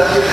Gracias.